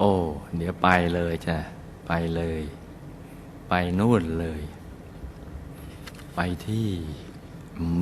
โอ้ เดี๋ยวไปเลยจ้ะ ไปเลย ไปนู่นเลย ไปที่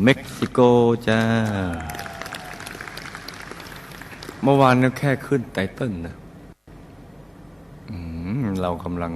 เม็กซิโกจ้า เมื่อวานก็แค่ขึ้นไตเติ้ลนะเรากำลัง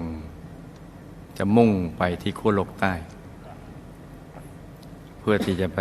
จะมุ่งไปที่ขั้วโลกใต้ เพื่อที่จะไป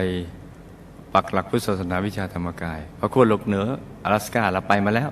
ปักหลักพุทธศาสนาวิชาธรรมกาย เพราะขั้วโลกเหนือ阿拉สกาเราไปมาแล้ว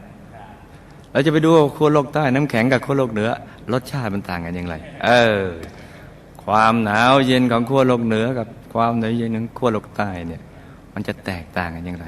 เราจะไปดูว่าขั้วโลกใต้น้ำแข็งกับขั้วโลกเหนือ รสชาติมันต่างกันอย่างไร เออ ความหนาวเย็นของขั้วโลกเหนือกับความหนาวเย็นของขั้วโลกใต้เนี่ย มันจะแตกต่างกันอย่างไร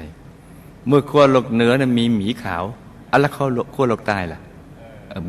เมื่อขั้วโลกเหนือนะมีหมีขาวอะแล้วขั้วโลกขั้วโลกใต้ล่ะ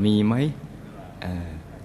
มีไหม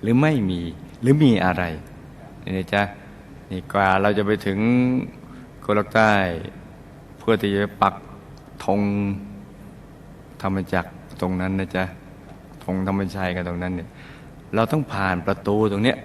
หรือไม่มีหรือมีอะไรนี่จ้ะนี่กว่าเราจะไปถึงขั้วโลกใต้ เพื่อที่จะปักธงธรรมจักร ตรงนั้นนะจ๊ะธงธรรมชัยกันตรงนั้นเนี่ย เราต้องผ่านประตูตรงเนี้ย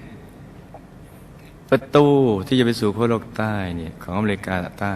ประตูที่จะไปสู่ขั้วโลกใต้เนี่ยของอเมริกาใต้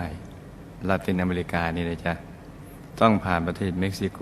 ลาตินอเมริกานี่นะจ๊ะต้องผ่านประเทศเม็กซิโก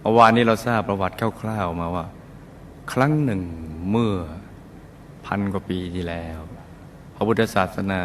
เมื่อวานนี้เราทราบประวัติคร่าวๆมาว่า ครั้งหนึ่งเมื่อพันกว่าปีที่แล้ว พระพุทธศาสนา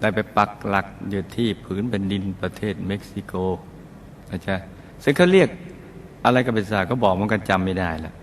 ได้ไปปักหลักอยู่ที่ผืนแผ่นดินประเทศเม็กซิโกนะจ๊ะ ซึ่งเขาเรียกอะไรกับเป็นศาสตร์ก็บอกมันกันจำไม่ได้ละ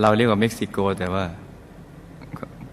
เราเรียกว่าเม็กซิโก แต่ว่า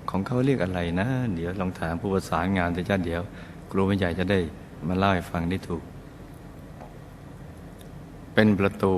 ของเขาเรียกอะไรนะ เดี๋ยวลองถามผู้ประสานงานแต่จ้าเดี๋ยวครูไม่ใหญ่จะได้มาเล่าให้ฟังได้ถูก เป็นประตู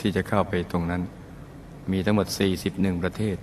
ที่จะเข้าไปตรงนั้น มีทั้งหมด 41 ประเทศ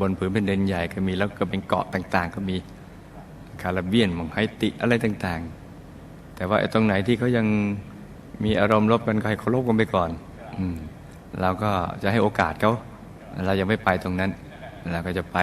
บนผืนแผ่นดินใหญ่ก็มีแล้วก็เป็นเกาะต่าง ๆ ก็มีคาราเบียนมองไฮติอะไรต่าง ๆ แต่ว่าไอ้ตรงไหนที่เขายังมีอารมณ์ลบกันให้เคารพกันไปก่อนอืมเราก็จะให้โอกาสเขาเรายังไม่ไปตรงนั้นเราก็จะไป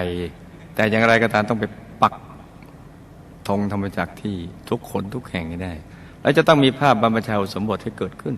แต่อย่างไรก็ตามต้องไปปักธงธรรมจักรที่ทุกคนทุกแห่งให้ได้ แล้วจะต้องมีภาพบรรพชาสมบทให้เกิดขึ้น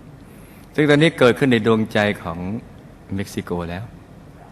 ซึ่งตอนนี้เกิดขึ้นในดวงใจของเม็กซิโกแล้ว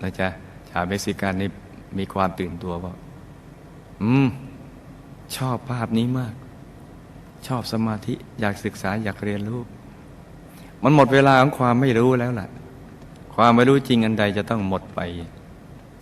นะจ๊ะชาวเม็กซิกันนี่มีความตื่นตัวว่า อืม ชอบภาพนี้มาก ชอบสมาธิอยากศึกษาอยากเรียนรู้ มันหมดเวลาของความไม่รู้แล้วล่ะ ความไม่รู้จริงอันใดจะต้องหมดไป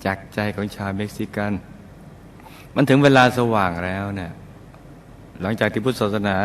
จากใจของชาวเม็กซิกัน มันถึงเวลาสว่างแล้วเนี่ยหลังจากที่พุทธศาสนา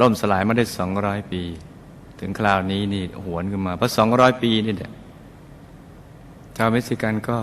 ล่มสลายมาได้สองร้อยปี ถึงคราวนี้นี่หวนขึ้นมาเพราะสองร้อยปีนี่เนี่ยชาวเม็กซิกันก็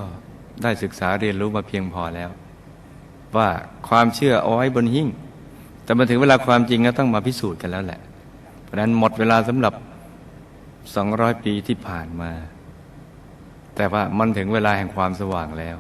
ได้ศึกษาเรียนรู้มาเพียงพอแล้ว ว่าความเชื่อเอาไว้บนหิ้ง แต่มาถึงเวลาความจริงก็ต้องมาพิสูจน์กันแล้วแหละ เพราะนั้นหมดเวลาสำหรับสองร้อยปีที่ผ่านมา แต่ว่ามันถึงเวลาแห่งความสว่างแล้ว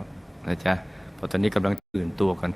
นะจ๊ะเพราะตอนนี้กำลังตื่นตัวกัน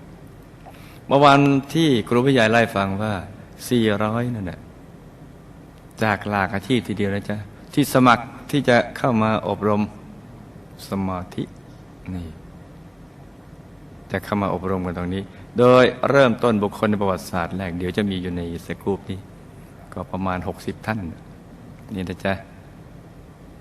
เมื่อวันที่ครูผู้ใหญ่ไล่ฟังว่า 400 นั่นแหละจากหลากอาชีพทีเดียวนะจ๊ะที่สมัครที่จะเข้ามาอบรมสมาธินี่ จะเข้ามาอบรมกันตรงนี้ โดยเริ่มต้นบุคคลในประวัติศาสตร์แรก เดี๋ยวจะมีอยู่ในสกูปนี้ ก็ประมาณ 60 ท่าน นี่นะจ๊ะ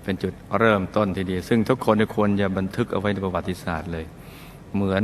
เป็นจุดเริ่มต้นทีเดียวซึ่งทุกคนควรจะบันทึกเอาไว้ในประวัติศาสตร์เลย เหมือน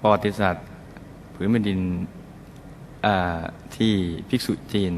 ประวัติศาสตร์ผืนแผ่นดินที่ภิกษุจีน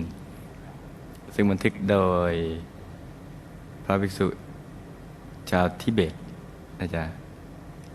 ซึ่งบันทึกโดยพระภิกษุชาวทิเบตนะจ๊ะ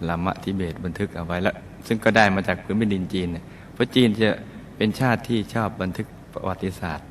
ลามะทิเบตบันทึกเอาไว้แล้ว ซึ่งก็ได้มาจากผืนแผ่นดินจีน เพราะจีนจะเป็นชาติที่ชอบบันทึกประวัติศาสตร์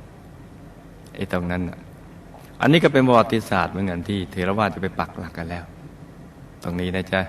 ไอ้ตรงนั้นอันนี้ก็เป็นประวัติศาสตร์เหมือนกันที่เทรวาสจะไปปักหลักกันแล้ว ตรงนี้นะจ๊ะ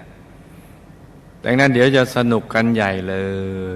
ดังนั้นเดี๋ยวจะสนุกกันใหญ่เล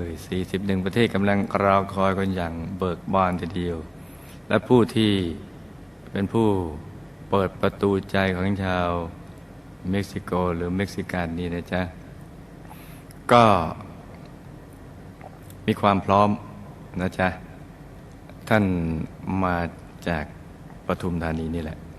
ย 41 ประเทศกำลังรอคอยกันอย่างเบิกบานทีเดียว และผู้ที่เป็นผู้เปิดประตูใจของชาวเม็กซิโกหรือเม็กซิกันนี่นะจ๊ะ ก็มีความพร้อมนะจ๊ะ ท่านมาจากปทุมธานีนี่แหละ